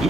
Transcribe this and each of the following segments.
Dia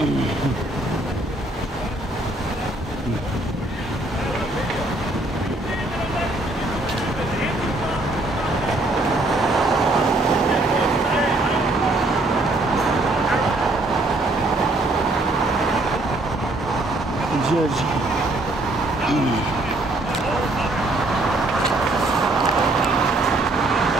a dia.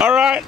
All right.